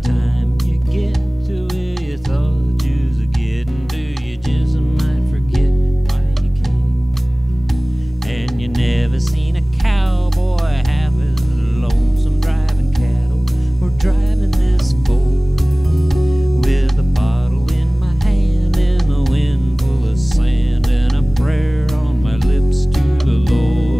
time.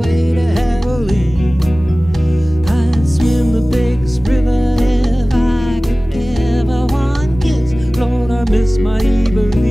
way to I'd swim the biggest river if I could one kiss. Lord, I miss my Evelyn.